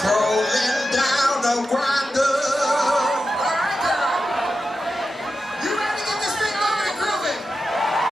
Rolling down the ground.